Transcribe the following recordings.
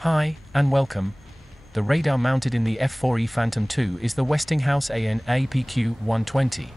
Hi, and welcome. The radar mounted in the F4E Phantom II is the Westinghouse AN APQ-120.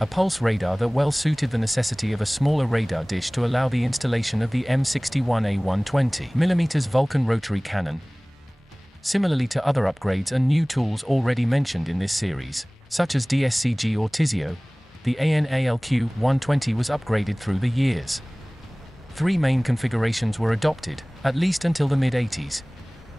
A pulse radar that well suited the necessity of a smaller radar dish to allow the installation of the M61A120mm Vulcan rotary cannon. Similarly to other upgrades and new tools already mentioned in this series, such as DSCG or TISEO, the AN-APQ-120 was upgraded through the years. Three main configurations were adopted, at least until the mid-80s.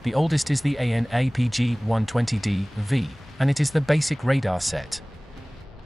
The oldest is the AN-APG-120D-V, and it is the basic radar set.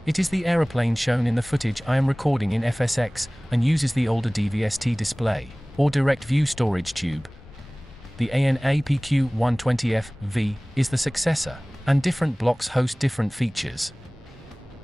It is the aeroplane shown in the footage I am recording in FSX, and uses the older DVST display, or direct view storage tube. The AN-APQ-120F-V is the successor, and different blocks host different features.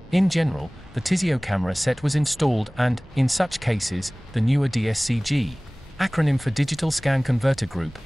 In general, the TISEO camera set was installed and, in such cases, the newer DSCG, acronym for Digital Scan Converter Group,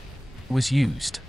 was used.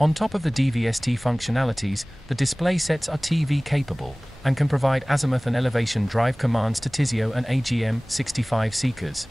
On top of the DVST functionalities, the display sets are TV capable and can provide azimuth and elevation drive commands to TISEO and AGM65 seekers.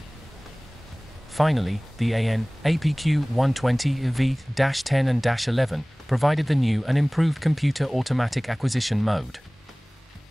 Finally, the AN APQ 120 V-10 and 11 provided the new and improved computer automatic acquisition mode.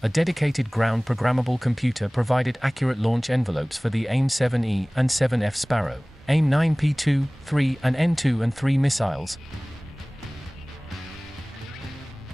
A dedicated ground programmable computer provided accurate launch envelopes for the AIM-7E and 7F Sparrow, AIM-9P2, 3 and N2 and 3 missiles.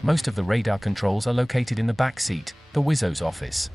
Most of the radar controls are located in the back seat, the WISO's office.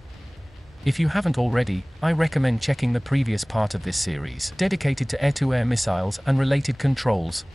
If you haven't already, I recommend checking the previous part of this series, dedicated to air-to-air -air missiles and related controls,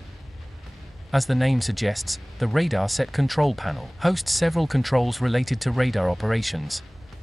as the name suggests, the radar set control panel hosts several controls related to radar operations.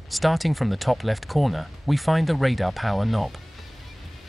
Starting from the top left corner, we find the radar power knob.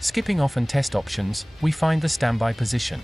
Skipping off and test options, we find the standby position.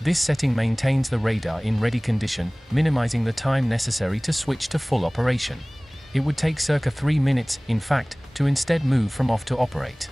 This setting maintains the radar in ready condition, minimizing the time necessary to switch to full operation. It would take circa 3 minutes, in fact, to instead move from off to operate.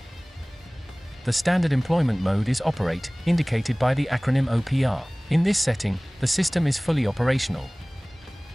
The standard employment mode is operate, indicated by the acronym OPR. In this setting, the system is fully operational.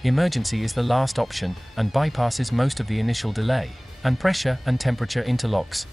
Emergency is the last option and bypasses most of the initial delay, and pressure and temperature interlocks.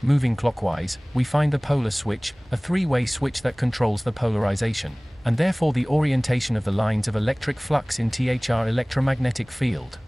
Moving clockwise, we find the polar switch, a three-way switch that controls the polarization, and therefore the orientation of the lines of electric flux in THR electromagnetic field.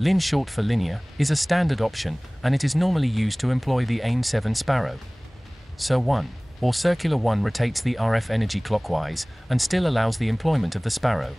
Lin short for linear, is a standard option, and it is normally used to employ the AIM-7 Sparrow. So 1 or circular 1 rotates the RF energy clockwise, and still allows the employment of the sparrow.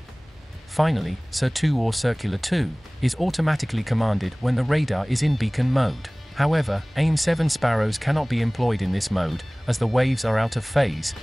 Finally, CIR 2 or circular 2 is automatically commanded when the radar is in beacon mode. However, AIM-7 Sparrows cannot be employed in this mode, as the waves are out of phase.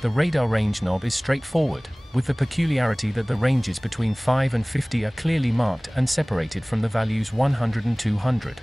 The radar range knob is straightforward, with the peculiarity that the ranges between 5 and 50 are clearly marked and separated from the values 100 and 200.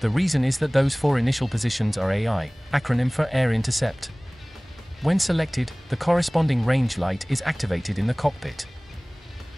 The reason is that those four initial positions are AI, acronym for Air Intercept. When selected, the corresponding range light is activated in the cockpit.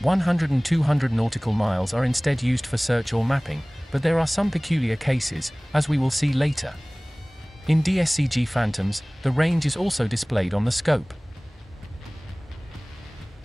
100 and 200 nautical miles are instead used for search or mapping, but there are some peculiar cases, as we will see later. In DSCG Phantoms, the range is also displayed on the scope.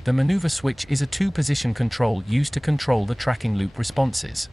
The maneuver switch is a two-position control used to control the tracking loop responses.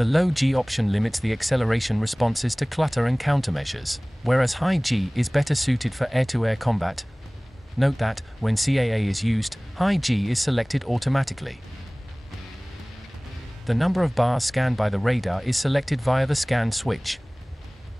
The low G option limits the acceleration responses to clutter and countermeasures, whereas high G is better suited for air-to-air -air combat. Note that, when CAA is used, high G is selected automatically. The number of bars scanned by the radar is selected via the scan switch.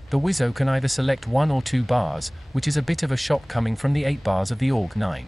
The WISO can either select one or two bars, which is a bit of a shock coming from the 8 bars of the AWG-9.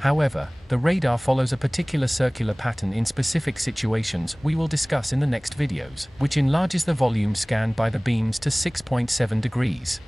However, the radar follows a particular circular pattern in specific situations we will discuss in the next videos, which enlarges the volume scanned by the beams to 6.7 degrees.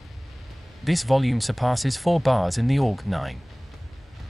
This volume surpasses 4 bars in the AWG-9.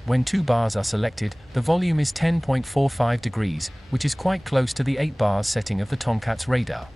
When two bars are selected, the volume is 10.45 degrees, which is quite close to the 8 bars setting of the Tomcats radar.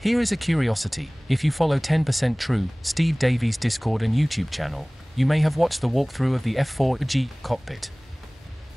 Here is a curiosity, if you follow 10% True, Steve Davies Discord and YouTube channel, you may have watched the walkthrough of the F4G cockpit.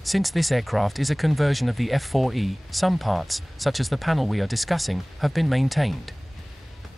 Since this aircraft is a conversion of the F4E, some parts, such as the panel we are discussing, have been maintained.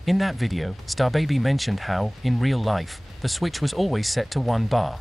In that video, Starbaby mentioned how, in real life, the switch was always set to one bar.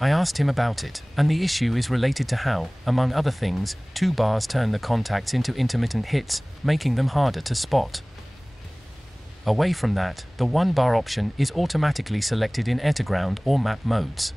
I asked him about it, and the issue is related to how, among other things, two bars turn the contacts into intermittent hits, making them harder to spot. Away from that, the 1 bar option is automatically selected in air to ground or map modes.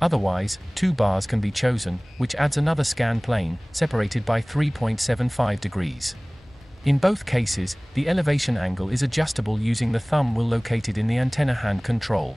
Otherwise, two bars can be chosen, which adds another scan plane, separated by 3.75 degrees. In both cases, the elevation angle is adjustable using the thumb wheel located in the antenna hand control.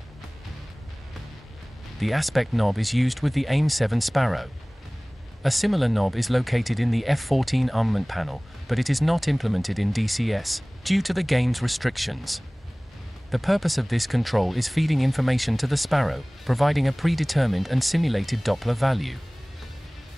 The aspect knob is used with the AIM-7 Sparrow. A similar knob is located in the F-14 armament panel, but it is not implemented in DCS, due to the game's restrictions. The purpose of this control is feeding information to the Sparrow, providing a predetermined and simulated Doppler value.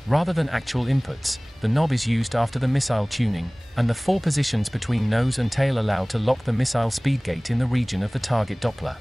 Rather than actual inputs, the knob is used after the missile tuning, and the four positions between nose and tail allow to lock the missile speed gate in the region of the target Doppler.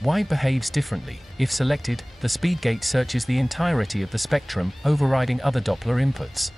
Why behaves differently. If selected, the speed gate searches the entirety of the spectrum, overriding other Doppler inputs.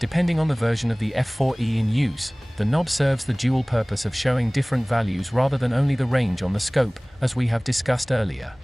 Depending on the version of the F4E in use, the knob serves the dual purpose of showing different values rather than only the range on the scope, as we have discussed earlier.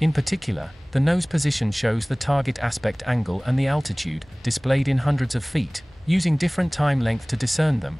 In particular, the nose position shows the target aspect angle and the altitude, displayed in hundreds of feet, using different time length to discern them.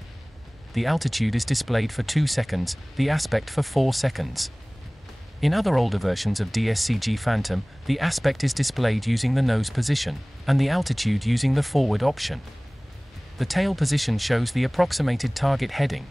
The altitude is displayed for 2 seconds, the aspect for 4 seconds. In other older versions of DSCG Phantom, the aspect is displayed using the nose position, and the altitude using the forward option. The tail position shows the approximated target heading.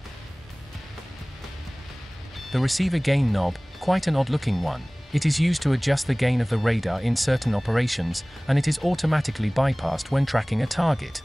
The receiver gain knob, quite an odd looking one. It is used to adjust the gain of the radar in certain operations, and it is automatically bypassed when tracking a target.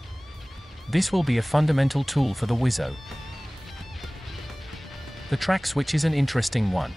This will be a fundamental tool for the WIZO. The track switch is an interesting one.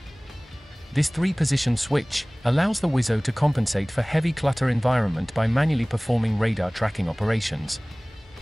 This three-position switch allows the WIZO to compensate for heavy clutter environment by manually performing radar tracking operations,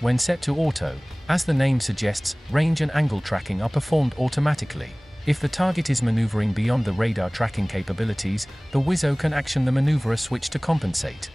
when set to auto, as the name suggests, range and angle tracking are performed automatically. If the target is maneuvering beyond the radar tracking capabilities, the WIZO can action the maneuverer switch to compensate.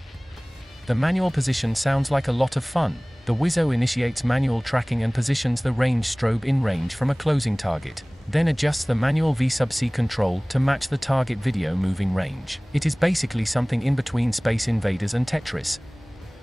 The manual position sounds like a lot of fun. The WIZO initiates manual tracking and positions the range strobe in range from a closing target, then adjust the manual V sub C control to match the target video moving range. It is basically something in between Space Invaders and Tetris.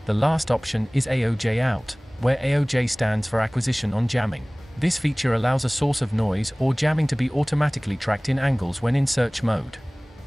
The last option is AOJ out where AOJ stands for acquisition on jamming. This feature allows a source of noise or jamming to be automatically tracked in angles when in search mode.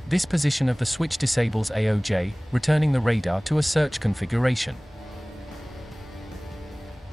This position of the switch disables AOJ, returning the radar to a search configuration.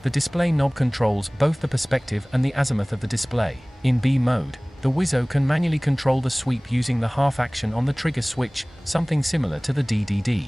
The display knob controls both the perspective and the azimuth of the display. In B mode, the WIZO can manually control the sweep using the half action on the trigger switch, something similar to the DDD.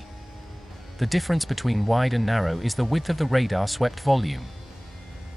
The difference between wide and narrow is the width of the radar swept volume.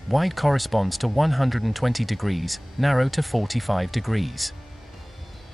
Wide corresponds to 120 degrees, narrow to 45 degrees.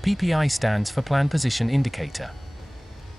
PPI stands for Plan Position Indicator.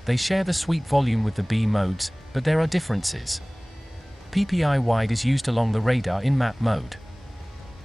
They share the sweep volume with the B modes, but there are differences. PPI wide is used along the radar in map mode.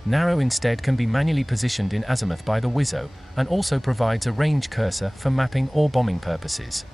Narrow instead can be manually positioned in azimuth by the WIZO, and also provides a range cursor for mapping or bombing purposes.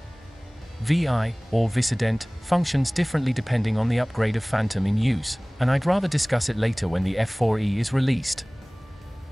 VI, or Visident, functions differently depending on the upgrade of Phantom in use, and I'd rather discuss it later when the F4E is released.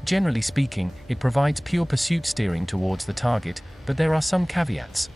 Generally speaking, it provides pure pursuit steering towards the target, but there are some caveats.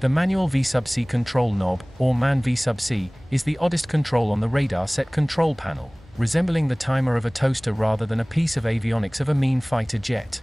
The manual V sub C control knob, or MAN V sub C, is the oddest control on the radar set control panel, resembling the timer of a toaster rather than a piece of avionics of a mean fighter jet.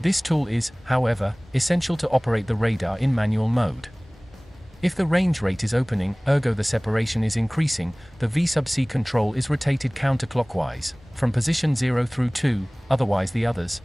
This tool is, however, essential to operate the radar in manual mode. If the range rate is opening, ergo the separation is increasing, the V sub C control is rotated counterclockwise, from position 0 through 2, otherwise the others.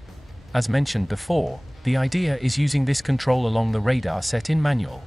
As mentioned before, the idea is using this control along the radar set in manual.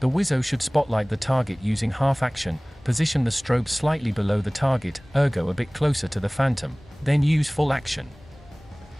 The WIZO should spotlight the target using half action, position the strobe slightly below the target, ergo a bit closer to the phantom, then use full action.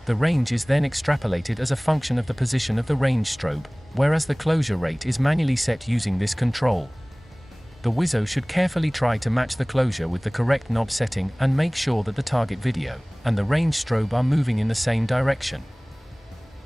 The range is then extrapolated as a function of the position of the range strobe, whereas the closure rate is manually set using this control. The WIZO should carefully try to match the closure with the correct knob setting and make sure that the target video and the range strobe are moving in the same direction.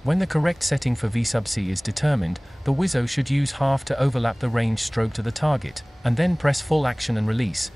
When the correct setting for V sub C is determined, the WIZO should use half to overlap the range strobe to the target, and then press full action and release.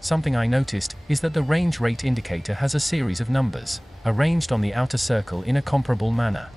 Something I noticed is that the range rate indicator has a series of numbers arranged on the outer circle in a comparable manner.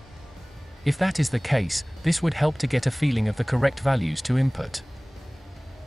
If that is the case, this would help to get a feeling of the correct values to input.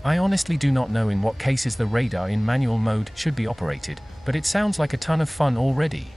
I honestly do not know in what cases the radar in manual mode should be operated, but it sounds like a ton of fun already.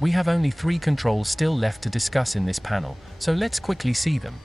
We have only three controls still left to discuss in this panel, so let's quickly see them.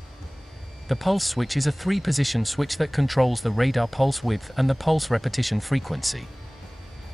The pulse switch is a three-position switch that controls the radar pulse width and the pulse repetition frequency.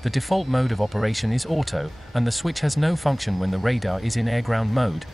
The default mode of operation is auto, and the switch has no function when the radar is in air-ground mode.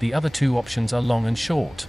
The other two options are long and short.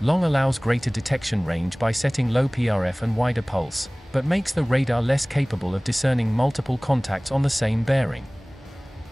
Long allows greater detection range by setting low PRF and wider pulse, but makes the radar less capable of discerning multiple contacts on the same bearing.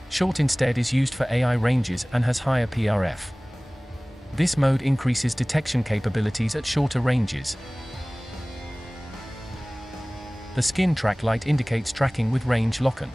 Short instead is used for AI ranges and has higher PRF. This mode increases detection capabilities at shorter ranges. The skin track light indicates tracking with range lock-on.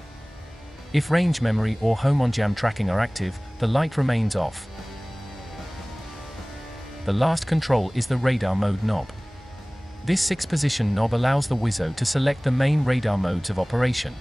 If range memory or home on jam tracking are active, the light remains off. The last control is the radar mode knob. This 6-position knob allows the WISO to select the main radar modes of operation.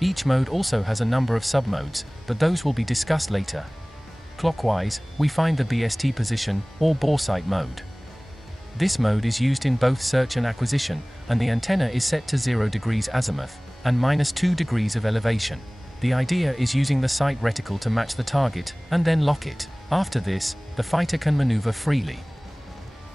Each mode also has a number of submodes, but those will be discussed later. Clockwise, we find the BST position, or boresight mode. This mode is used in both search and acquisition, and the antenna is set to 0 degrees azimuth, and minus 2 degrees of elevation. The idea is using the sight reticle to match the target, and then lock it. After this, the fighter can maneuver freely.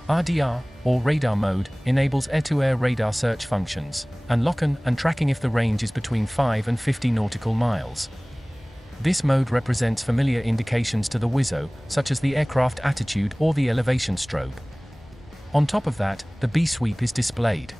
RDR, or radar mode, enables air-to-air -air radar search functions, and lock-on and tracking if the range is between 5 and 50 nautical miles. This mode represents familiar indications to the WISO, such as the aircraft attitude or the elevation strobe. On top of that, the B-sweep is displayed.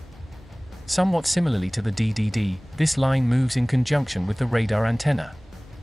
Somewhat similarly to the DDD, this line moves in conjunction with the radar antenna.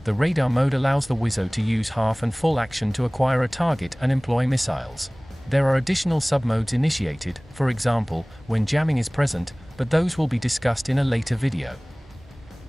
The radar mode allows the WISO to use half and full action to acquire a target and employ missiles. There are additional submodes initiated, for example, when jamming is present, but those will be discussed in a later video.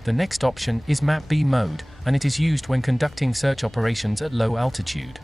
The next option is MAP-B mode, and it is used when conducting search operations at low altitude.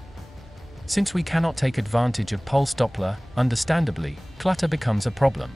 Since we cannot take advantage of pulse Doppler, understandably, clutter becomes a problem.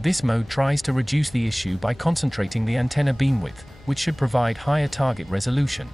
This mode tries to reduce the issue by concentrating the antenna beam width, which should provide higher target resolution.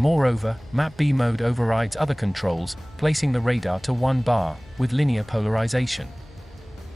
Moreover, MAP-B mode overrides other controls, placing the radar to one bar, with linear polarization.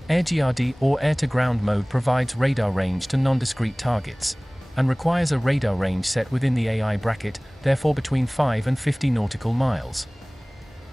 AirGRD or air-to-ground mode provides radar range to non-discrete targets, and requires a radar range set within the AI bracket, therefore between 5 and 50 nautical miles.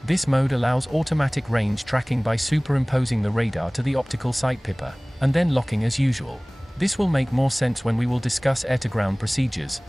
This mode allows automatic range tracking by superimposing the radar to the optical sight pipper, and then locking as usual. This will make more sense when we will discuss air-to-ground procedures.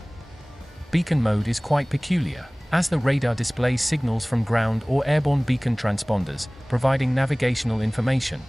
Beacon mode is quite peculiar, as the radar displays signals from ground or airborne beacon transponders, providing navigational information,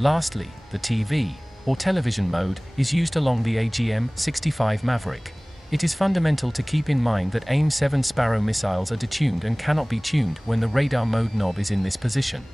Lastly, the TV, or television mode, is used along the AGM-65 Maverick. It is fundamental to keep in mind that AIM-7 Sparrow missiles are detuned and cannot be tuned when the radar mode knob is in this position.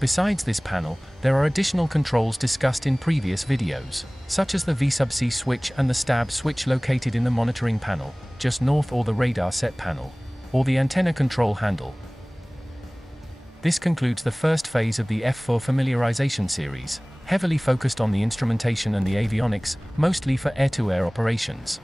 Besides this panel, there are additional controls discussed in previous videos, such as the V-sub-C switch and the stab switch located in the monitoring panel, just north or the radar set panel, or the antenna control handle, this concludes the first phase of the F4 familiarization series, heavily focused on the instrumentation and the avionics, mostly for air-to-air -air operations.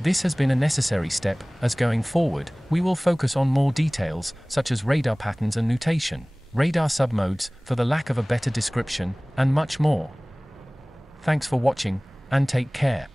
This has been a necessary step, as going forward, we will focus on more details, such as radar patterns and nutation, radar submodes, for the lack of a better description, and much more. Thanks for watching, and take care.